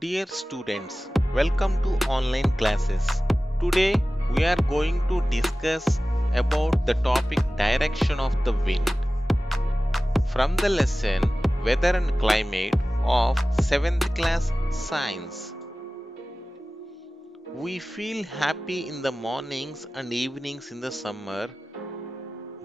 Dear students, welcome to online classes. Today we are going to discuss about the topic direction of the wind. From the lesson Weather and Climate of 7th class Science. We feel happy in the mornings and evenings in the summer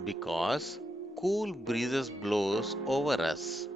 because cool breezes blows over us.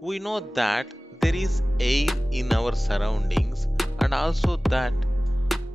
We know that there is air in our surroundings and also that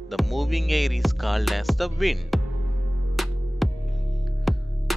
the moving air is called as the wind.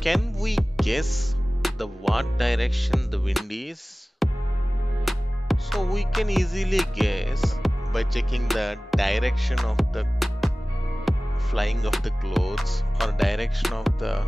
Can we guess the what direction the wind is? So we can easily guess by checking the direction of the flying of the clothes or direction of the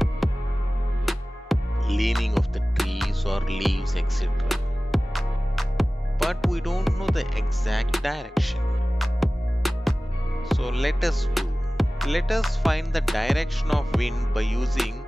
leaning of the trees or leaves etc but we don't know the exact direction. So let us do. Let us find the direction of wind by using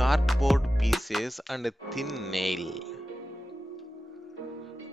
cardboard pieces and a thin nail.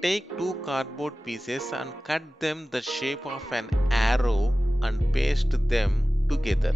Take two cardboard pieces and cut them the shape of an arrow and paste them together.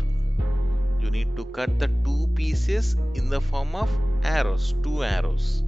You need to cut the two pieces in the form of arrows, two arrows,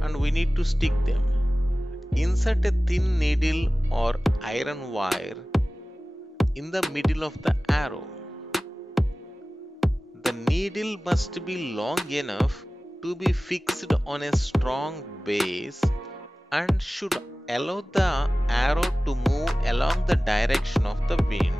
and we need to stick them Insert a thin needle or iron wire in the middle of the arrow. The needle must be long enough to be fixed on a strong base and should allow the arrow to move along the direction of the wind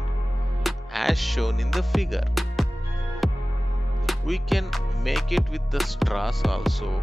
as shown in the figure. We can make it with the straws also.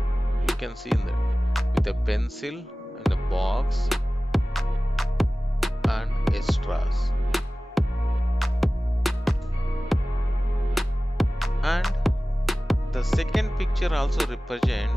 You can see in that with a pencil box and a straws and the second picture also represent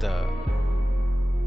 the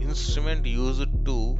instrument used to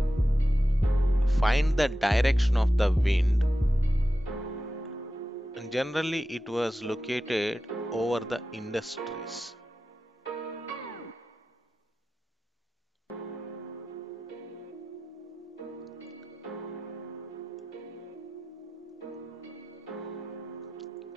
find the direction of the wind. And generally it was located over the industries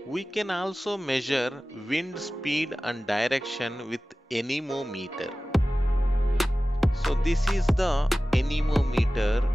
We can also measure wind speed and direction with anemometer. So this is the anemometer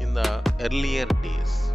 in the earlier days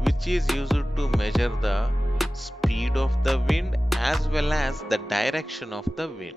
which is used to measure the speed of the wind as well as the direction of the wind.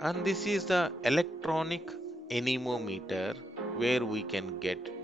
And this is the electronic anemometer where we can get